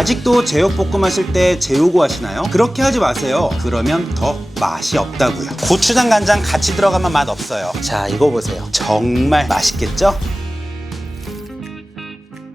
아직도 제육 볶음 하실 때 재우고 하시나요? 그렇게 하지 마세요. 그러면 더 맛이 없다고요. 고추장, 간장 같이 들어가면 맛 없어요. 자, 이거 보세요. 정말 맛있겠죠?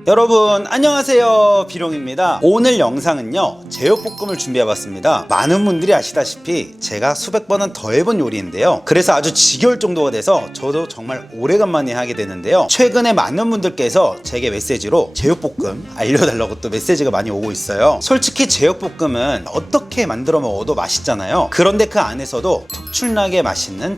여러분 안녕하세요. 비룡입니다. 오늘 영상은요 제육볶음을 준비해봤습니다. 많은 분들이 아시다시피 제가 수백 번은 더 해본 요리인데요. 그래서 아주 지겨울 정도가 돼서 저도 정말 오래간만에 하게 되는데요. 최근에 많은 분들께서 제게 메시지로 제육볶음 알려달라고 또 메시지가 많이 오고 있어요. 솔직히 제육볶음은 어떻게 만들어 먹어도 맛있잖아요. 그런데 그 안에서도 특출나게 맛있는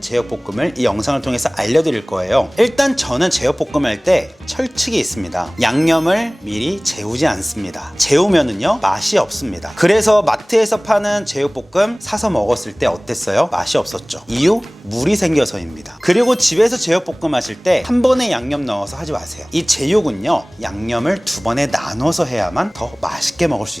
제육볶음을 이 영상을 통해서 알려드릴 거예요. 일단 저는 제육볶음 할 때 철칙이 있습니다. 양념 을 미리 재우지 않습니다 재우면은요 맛이 없습니다 그래서 마트에서 파는 제육볶음 사서 먹었을 때 어땠어요? 맛이 없었죠 이유? 물이 생겨서입니다 그리고 집에서 제육볶음 하실 때 한 번에 양념 넣어서 하지 마세요 이 제육은요 양념을 두 번에 나눠서 해야만 더 맛있게 먹을 수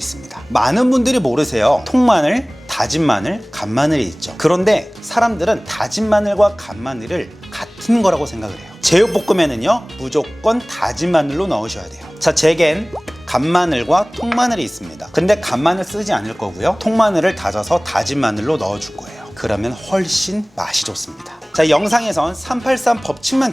있습니다 많은 분들이 모르세요 통마늘 다진 마늘, 간마늘이 있죠. 그런데 사람들은 다진 마늘과 간마늘을 같은 거라고 생각을 해요. 제육볶음에는요, 무조건 다진 마늘로 넣으셔야 돼요. 자, 제겐 간마늘과 통마늘이 있습니다. 근데 간마늘 쓰지 않을 거고요. 통마늘을 다져서 다진 마늘로 넣어줄 거예요. 그러면 훨씬 맛이 좋습니다. 자, 영상에선 383 법칙만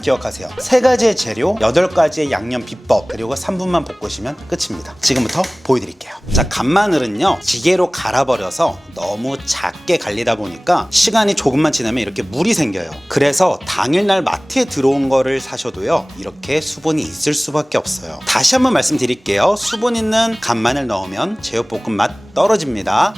기억하세요. 세 가지의 재료, 8가지의 양념 비법, 그리고 3분만 볶으시면 끝입니다. 지금부터 보여드릴게요. 자, 간마늘은요, 기계로 갈아버려서 너무 작게 갈리다 보니까 시간이 조금만 지나면 이렇게 물이 생겨요. 그래서 당일날 마트에 들어온 거를 사셔도요, 이렇게 수분이 있을 수밖에 없어요. 다시 한번 말씀드릴게요. 수분 있는 간마늘 넣으면 제육볶음 맛 떨어집니다.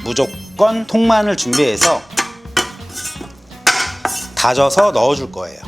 무조건 통마늘 준비해서 다져서 넣어줄 거예요.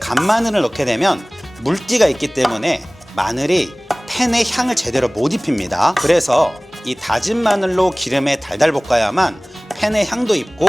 간마늘을 넣게 되면 물기가 있기 때문에 마늘이 팬의 향을 제대로 못 입힙니다. 그래서 이 다진 마늘로 기름에 달달 볶아야만 팬의 향도 입고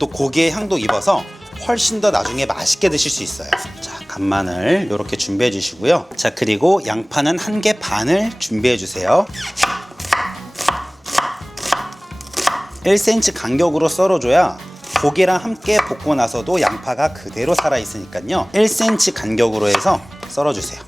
또 고기의 향도 입어서 훨씬 더 나중에 맛있게 드실 수 있어요. 자, 간마늘 이렇게 준비해 주시고요. 자, 그리고 양파는 한 개 반을 준비해 주세요. 1cm 간격으로 썰어줘야 고기랑 함께 볶고 나서도 양파가 그대로 살아있으니까요. 1cm 간격으로 해서 썰어주세요.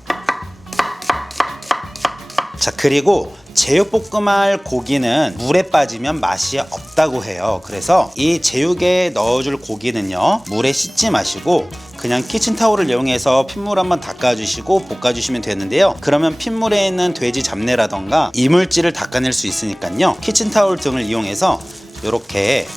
자 그리고 제육볶음할 고기는 물에 빠지면 맛이 없다고 해요. 그래서 이 제육에 넣어줄 고기는요 물에 씻지 마시고 그냥 키친타올을 이용해서 핏물 한번 닦아주시고 볶아주시면 되는데요. 그러면 핏물에 있는 돼지 잡내라던가 이물질을 닦아낼 수 있으니까요. 키친타올 등을 이용해서 이렇게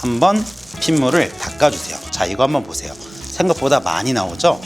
한번 핏물을 닦아주세요. 자 이거 한번 보세요. 생각보다 많이 나오죠?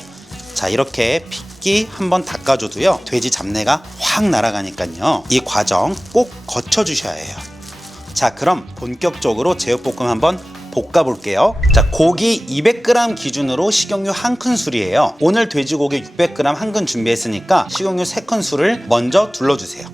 자 이렇게 핏기 한번 닦아줘도요 돼지 잡내가 확 날아가니까요. 이 과정 꼭 거쳐 주셔야 해요. 자 그럼 본격적으로 제육볶음 한번 볶아 볼게요. 자 고기 200g 기준으로 식용유 한 큰술이에요. 오늘 돼지고기 600g 한 근 준비했으니까 식용유 3큰술을 먼저 둘러주세요.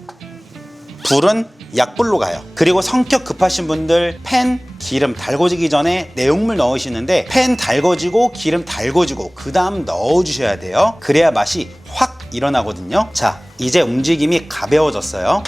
불은 약불로 가요. 그리고 성격 급하신 분들 팬 기름 달궈지기 전에 내용물 넣으시는데 팬 달궈지고 기름 달궈지고 그 다음 넣어주셔야 돼요. 그래야 맛이 확 일어나거든요. 자, 이제 움직임이 가벼워졌어요.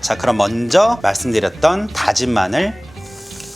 자, 그럼 먼저 말씀드렸던 다진 마늘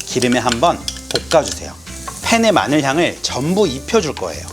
기름에 한번 볶아주세요. 팬의 마늘 향을 전부 입혀줄 거예요.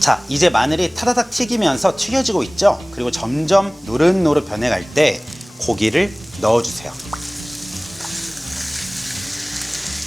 자, 이제 마늘이 타다닥 튀기면서 튀겨지고 있죠? 그리고 점점 노릇노릇 변해갈 때 고기를 넣어주세요.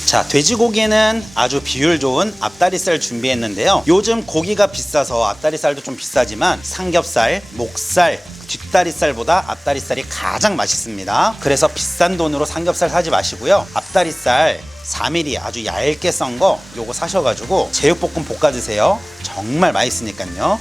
자, 돼지고기는 아주 비율 좋은 앞다리살 준비했는데요. 요즘 고기가 비싸서 앞다리살도 좀 비싸지만 삼겹살, 목살, 뒷다리살보다 앞다리살이 가장 맛있습니다. 그래서 비싼 돈으로 삼겹살 사지 마시고요. 앞다리살 4mm 아주 얇게 썬 거 요거 사셔가지고 제육볶음 볶아 드세요. 정말 맛있으니까요.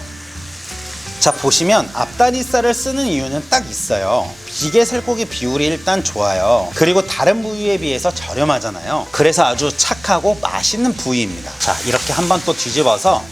자 보시면 앞다리살을 쓰는 이유는 딱 있어요 비계 살코기 비율이 일단 좋아요. 그리고 다른 부위에 비해서 저렴하잖아요. 그래서 아주 착하고 맛있는 부위입니다. 자 이렇게 한번 또 뒤집어서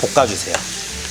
볶아주세요.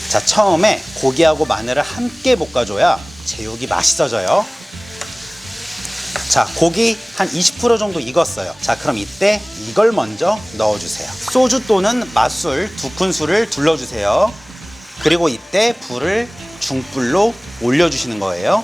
자 처음에 고기하고 마늘을 함께 볶아줘야 제육이 맛있어져요. 자 고기 한 20% 정도 익었어요. 자 그럼 이때 이걸 먼저 넣어주세요. 소주 또는 맛술 두 큰술을 둘러주세요. 그리고 이때 불을 중불로 올려주시는 거예요.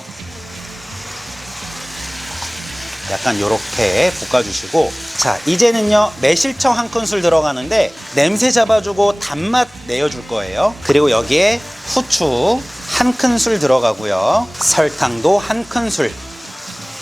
약간 요렇게 볶아주시고. 자 이제는요 매실청 한 큰술 들어가는데 냄새 잡아주고 단맛 내어줄 거예요. 그리고 여기에 후추 한 큰술 들어가고요. 설탕도 한 큰술.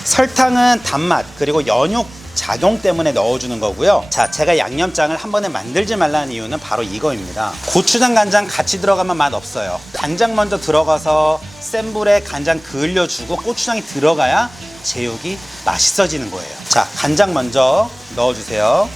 설탕은 단맛 그리고 연육 작용 때문에 넣어주는 거고요. 자, 제가 양념장을 한 번에 만들지 말라는 이유는 바로 이거입니다. 고추장, 간장 같이 들어가면 맛 없어요. 간장 먼저 들어가서 센 불에 간장 그을려주고 고추장이 들어가야 제육이 맛있어지는 거예요. 자, 간장 먼저 넣어주세요.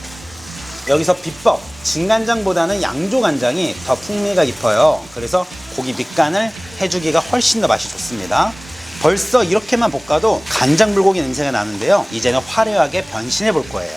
여기서 비법 진간장보다는 양조 간장이 더 풍미가 깊어요. 그래서 고기 밑간을 해주기가 훨씬 더 맛이 좋습니다. 벌써 이렇게만 볶아도 간장 불고기 냄새가 나는데요. 이제는 화려하게 변신해 볼 거예요.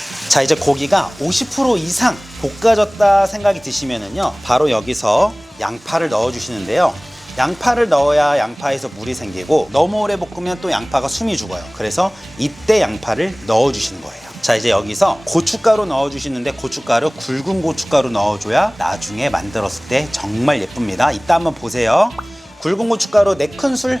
자 이제 고기가 50% 이상 볶아졌다 생각이 드시면은요 바로 여기서 양파를 넣어 주시는데요. 양파를 넣어야 양파에서 물이 생기고 너무 오래 볶으면 또 양파가 숨이 죽어요. 그래서 이때 양파를 넣어 주시는 거예요. 자 이제 여기서 고춧가루 넣어 주시는데 고춧가루 굵은 고춧가루 넣어줘야 나중에 만들었을 때 정말 예쁩니다. 이따 한번 보세요 굵은 고춧가루 4큰술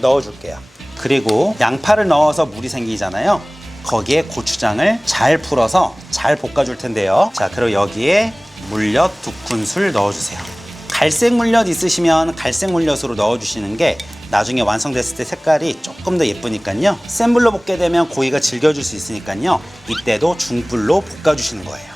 넣어줄게요 그리고 양파를 넣어서 물이 생기잖아요 거기에 고추장을 잘 풀어서 잘 볶아줄 텐데요. 자, 그리고 여기에 물엿 두 큰술 넣어주세요. 갈색 물엿 있으시면 갈색 물엿으로 넣어주시는 게 나중에 완성됐을 때 색깔이 조금 더 예쁘니까요. 센 불로 볶게 되면 고기가 질겨질 수 있으니까요. 이때도 중불로 볶아주시는 거예요.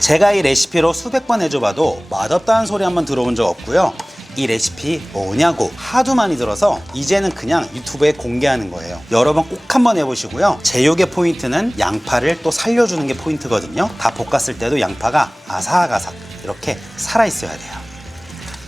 제가 이 레시피로 수백 번 해줘봐도 맛없다는 소리 한번 들어본 적 없고요. 이 레시피 뭐냐고 하도 많이 들어서 이제는 그냥 유튜브에 공개하는 거예요. 여러분 꼭 한번 해보시고요. 제육의 포인트는 양파를 또 살려주는 게 포인트거든요. 다 볶았을 때도 양파가 아삭아삭 이렇게 살아있어야 돼요.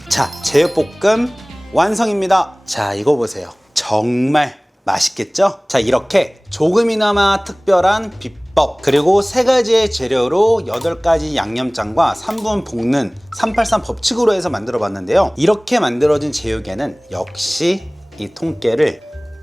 자, 제육볶음 완성입니다. 자, 이거 보세요. 정말 맛있겠죠? 자, 이렇게 조금이나마 특별한 비법 그리고 세 가지의 재료로 여덟 가지 양념장과 3분 볶는 383 법칙으로 해서 만들어 봤는데요. 이렇게 만들어진 제육에는 역시 이 통깨를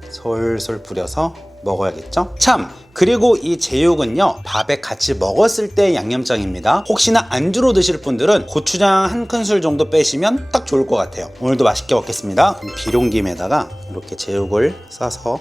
솔솔 뿌려서 먹어야겠죠? 참! 그리고 이 제육은요 밥에 같이 먹었을 때 양념장입니다 혹시나 안주로 드실 분들은 고추장 한 큰술 정도 빼시면 딱 좋을 것 같아요 오늘도 맛있게 먹겠습니다 비룡김에다가 이렇게 제육을 싸서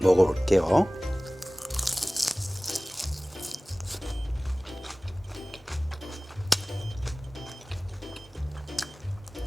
먹어볼게요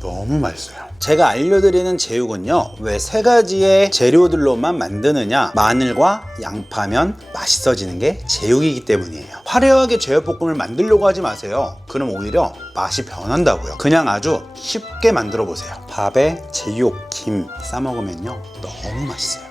너무 맛있어요. 제가 알려드리는 제육은요, 왜 세 가지의 재료들로만 만드느냐? 마늘과 양파면 맛있어지는 게 제육이기 때문이에요. 화려하게 제육볶음을 만들려고 하지 마세요. 그럼 오히려 맛이 변한다고요. 그냥 아주 쉽게 만들어 보세요. 밥에 제육, 김 싸먹으면요, 너무 맛있어요.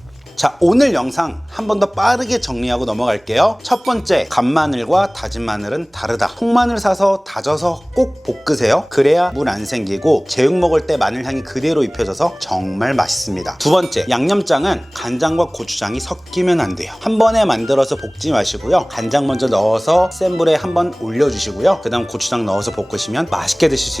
자 오늘 영상 한 번 더 빠르게 정리하고 넘어갈게요. 첫 번째 간마늘과 다진 마늘은 다르다. 통마늘 사서 다져서 꼭 볶으세요. 그래야 물 안 생기고 제육 먹을 때 마늘 향이 그대로 입혀져서 정말 맛있습니다. 두 번째 양념장은 간장과 고추장이 섞이면 안 돼요. 한 번에 만들어서 볶지 마시고요. 간장 먼저 넣어서 센 불에 한 번 올려주시고요. 그 다음 고추장 넣어서 볶으시면 맛있게 드실 수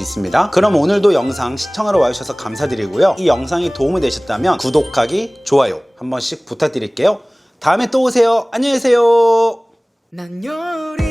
있습니다. 그럼 오늘도 영상 시청하러 와주셔서 감사드리고요. 이 영상이 도움이 되셨다면 구독하기 좋아요 한 번씩 부탁드릴게요. 다음에 또 오세요. 안녕히 계세요. 난 요리